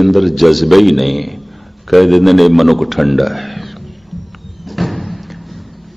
ਅੰਦਰ ਜਜ਼ਬੇ ਹੀ ਨਹੀਂ ਕਹਿ ਦਿੰਦੇ ਨੇ, ਮਨੁੱਖ ਠੰਡਾ ਹੈ।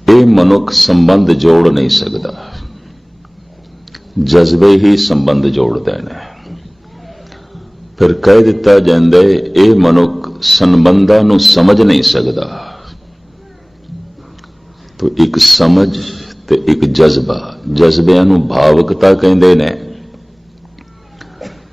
ਇਹ ਮਨੁੱਖ ਸੰਬੰਧ ਜੋੜ ਨਹੀਂ ਸਕਦਾ। ਜਜ਼ਬੇ ਹੀ ਸੰਬੰਧ ਜੋੜਦੇ ਨੇ ਫਿਰ ਕਹਿ ਦਿੱਤਾ ਜਾਂਦਾ ਇਹ ਮਨੁੱਖ ਸੰਬੰਧਾਂ ਨੂੰ ਸਮਝ ਨਹੀਂ ਸਕਦਾ। ਤੋ ਇੱਕ ਸਮਝ ਤੇ ਇੱਕ ਜਜ਼ਬਾ, ਜਜ਼ਬਿਆਂ ਨੂੰ ਭਾਵਕਤਾ ਕਹਿੰਦੇ ਨੇ।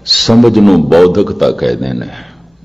ਸਮਝ ਨੂੰ ਬੌਧਿਕਤਾ ਕਹਿੰਦੇ ਨੇ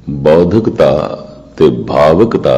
ਬੌਧਿਕਤਾ ਤੇ ਭਾਵਕਤਾ,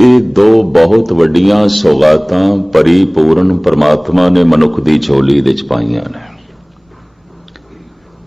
ਇਹ ਦੋ ਬਹੁਤ ਵੱਡੀਆਂ ਸੌਗਾਤਾਂ ਪਰਿਪੂਰਨ ਪਰਮਾਤਮਾ ਨੇ ਮਨੁੱਖ ਦੀ ਝੋਲੀ ਵਿੱਚ ਪਾਈਆਂ ਨੇ।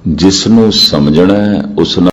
ਜਿਸ ਨੂੰ ਸਮਝਣਾ ਉਸ ਨਾਲ